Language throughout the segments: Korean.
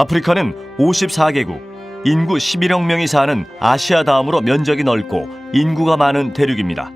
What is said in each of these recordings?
아프리카는 54개국, 인구 11억 명이 사는 아시아 다음으로 면적이 넓고 인구가 많은 대륙입니다.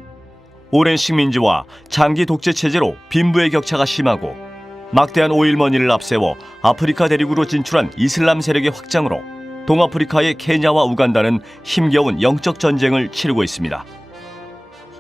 오랜 식민지와 장기 독재 체제로 빈부의 격차가 심하고 막대한 오일머니를 앞세워 아프리카 대륙으로 진출한 이슬람 세력의 확장으로 동아프리카의 케냐와 우간다는 힘겨운 영적 전쟁을 치르고 있습니다.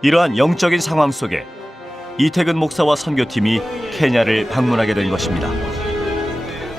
이러한 영적인 상황 속에 이태근 목사와 선교팀이 케냐를 방문하게 된 것입니다.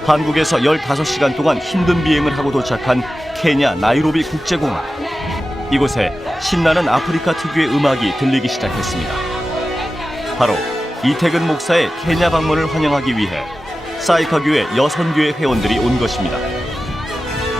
한국에서 15시간 동안 힘든 비행을 하고 도착한 케냐 나이로비 국제공항. 이곳에 신나는 아프리카 특유의 음악이 들리기 시작했습니다. 바로 이태근 목사의 케냐 방문을 환영하기 위해 사이카 교회 여선교회 회원들이 온 것입니다.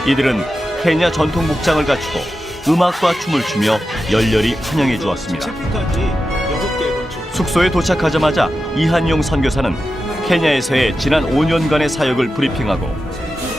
이들은 케냐 전통 복장을 갖추고 음악과 춤을 추며 열렬히 환영해 주었습니다. 숙소에 도착하자마자 이한용 선교사는 케냐에서의 지난 5년간의 사역을 브리핑하고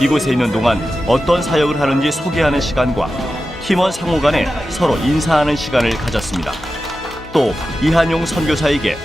이곳에 있는 동안 어떤 사역을 하는지 소개하는 시간과 팀원 상호 간에 서로 인사하는 시간을 가졌습니다. 또 이한용 선교사에게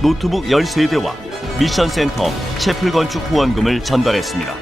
노트북 13대와 미션센터 채플 건축 후원금을 전달했습니다.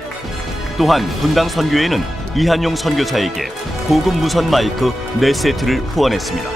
또한 분당 선교회는 이한용 선교사에게 고급 무선 마이크 4세트를 후원했습니다.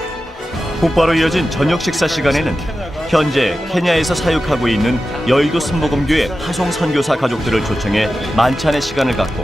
곧바로 이어진 저녁 식사 시간에는 현재 케냐에서 사역하고 있는 여의도 순복음교회 파송 선교사 가족들을 초청해 만찬의 시간을 갖고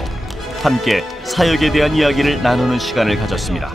함께 사역에 대한 이야기를 나누는 시간을 가졌습니다.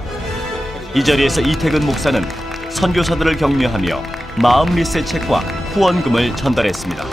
이 자리에서 이태근 목사는 선교사들을 격려하며 마음 리셋 책과 후원금을 전달했습니다.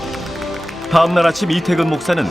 다음 날 아침 이태근 목사는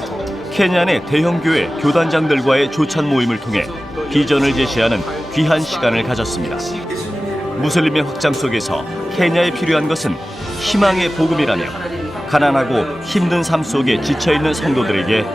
케냐 내 대형 교회 교단장들과의 조찬 모임을 통해 비전을 제시하는 귀한 시간을 가졌습니다. 무슬림의 확장 속에서 케냐에 필요한 것은 희망의 복음이라며 가난하고 힘든 삶 속에 지쳐 있는 성도들에게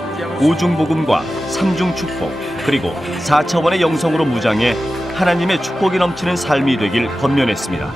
오중 복음과 삼중 축복 그리고 4차원의 영성으로 무장해 하나님의 축복이 넘치는 삶이 되길 권면했습니다.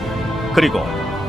그리고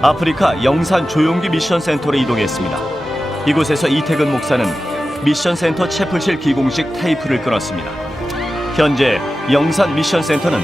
아프리카 영산 조용기 미션 센터로 이동했습니다. 이곳에서 이태근 목사는 미션 센터 채플실 기공식 테이프를 끊었습니다. 현재 영산 미션 센터는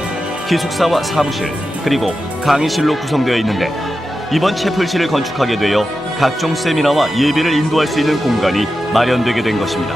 기숙사와 사무실 그리고 강의실로 구성되어 있는데 이번 채플실을 건축하게 되어 각종 세미나와 예배를 인도할 수 있는 공간이 마련되게 된 것입니다.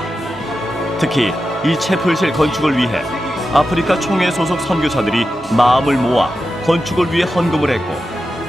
특히 이 채플실 건축을 위해 아프리카 총회 소속 선교사들이 마음을 모아 건축을 위해 헌금을 했고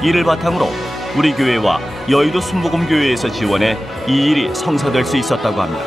이를 바탕으로 우리 교회와 여의도 순복음 교회에서 지원해 이 일이 성사될 수 있었다고 합니다.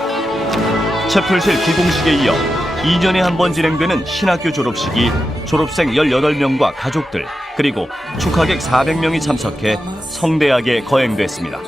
채플실 기공식에 이어 2년에 한 번 진행되는 신학교 졸업식이 졸업생 18명과 가족들 그리고 축하객 400명이 참석해 성대하게 거행됐습니다.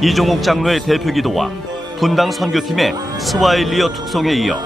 이종옥 장로의 대표 기도와 분당 선교팀의 스와일리어 특송에 이어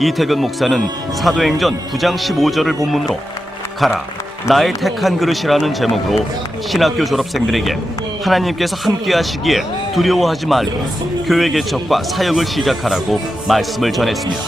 이태근 목사는 사도행전 9장 15절을 본문으로 가라 나의 택한 그릇이라는 제목으로 신학교 졸업생들에게 하나님께서 함께 하시기에 두려워하지 말고 교회 개척과 사역을 시작하라고 말씀을 전했습니다.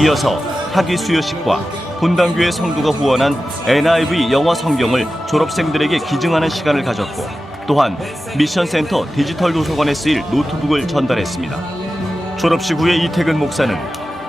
이어서 학위 수여식과 분당교회 성도가 후원한 NIV 영어 성경을 졸업생들에게 기증하는 시간을 가졌고 또한 미션센터 디지털 도서관에 쓰일 노트북을 전달했습니다. 졸업식 후에 이태근 목사는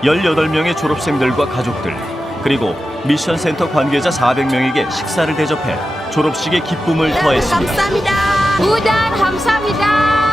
18명의 졸업생들과 가족들 그리고 미션센터 관계자 400명에게 식사를 대접해 졸업식의 기쁨을 더했습니다. 감사합니다. 우단 감사합니다.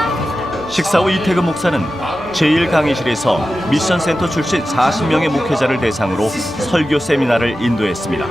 식사 후 이태근 목사는 제1강의실에서 미션센터 출신 40명의 목회자를 대상으로 설교 세미나를 인도했습니다.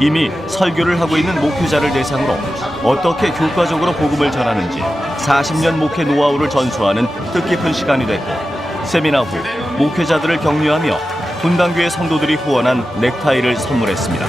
이미 설교를 하고 있는 목회자를 대상으로 어떻게 교과적으로 복음을 전하는지 40년 목회 노하우를 전수하는 뜻깊은 시간이 됐고 세미나 후 목회자들을 격려하며 분당교회 성도들이 후원한 넥타이를 선물했습니다.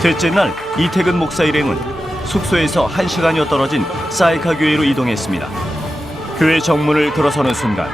셋째 날 이태근 목사 일행은 숙소에서 한시간여 떨어진 사이카 교회로 이동했습니다. 교회 정문을 들어서는 순간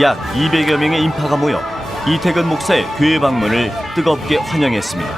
약 200여 명의 인파가 모여 이태근 목사의 교회 방문을 뜨겁게 환영했습니다.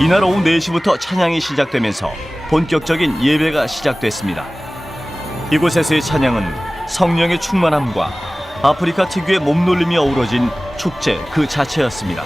이날 오후 4시부터 찬양이 시작되면서 본격적인 예배가 시작됐습니다. 이곳에서의 찬양은 성령의 충만함과 아프리카 특유의 몸놀림이 어우러진 축제 그 자체였습니다.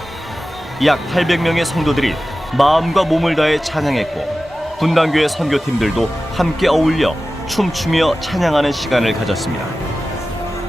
약 800명의 성도들이 마음과 몸을 다해 찬양했고 분당교회 선교팀들도 함께 어울려 춤추며 찬양하는 시간을 가졌습니다.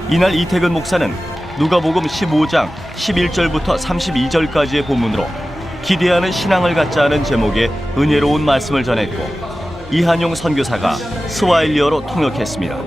이날 이태근 목사는 누가복음 15장 11절부터 32절까지의 본문으로 기대하는 신앙을 갖자는 제목의 은혜로운 말씀을 전했고 이한용 선교사가 스와일리어로 통역했습니다.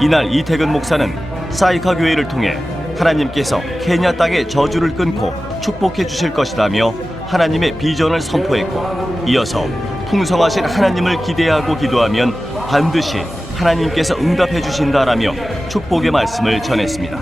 이날 이태근 목사는 사이카 교회를 통해 하나님께서 케냐 땅의 저주를 끊고 축복해 주실 것이라며 하나님의 비전을 선포했고 이어서 풍성하신 하나님을 기대하고 기도하면 반드시 하나님께서 응답해 주신다라며 축복의 말씀을 전했습니다.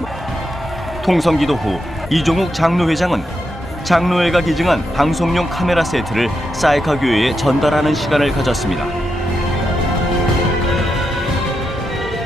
통성기도 후 이종욱 장로회장은 장로회가 기증한 방송용 카메라 세트를 사이카 교회에 전달하는 시간을 가졌습니다.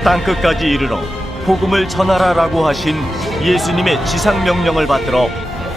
땅끝까지 이르러 복음을 전하라라고 하신 예수님의 지상 명령을 받들어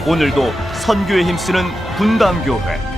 오늘도 선교에 힘쓰는 분담교회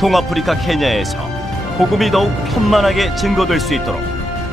동아프리카 케냐에서 복음이 더욱 편만하게 증거될 수 있도록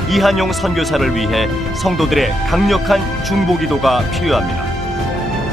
이한용 선교사를 위해 성도들의 강력한 중보기도가 필요합니다.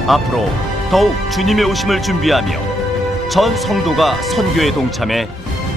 앞으로 더욱 주님의 오심을 준비하며 전 성도가 선교에 동참해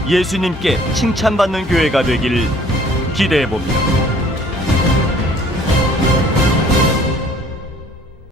예수님께 칭찬받는 교회가 되길 기대해 봅니다.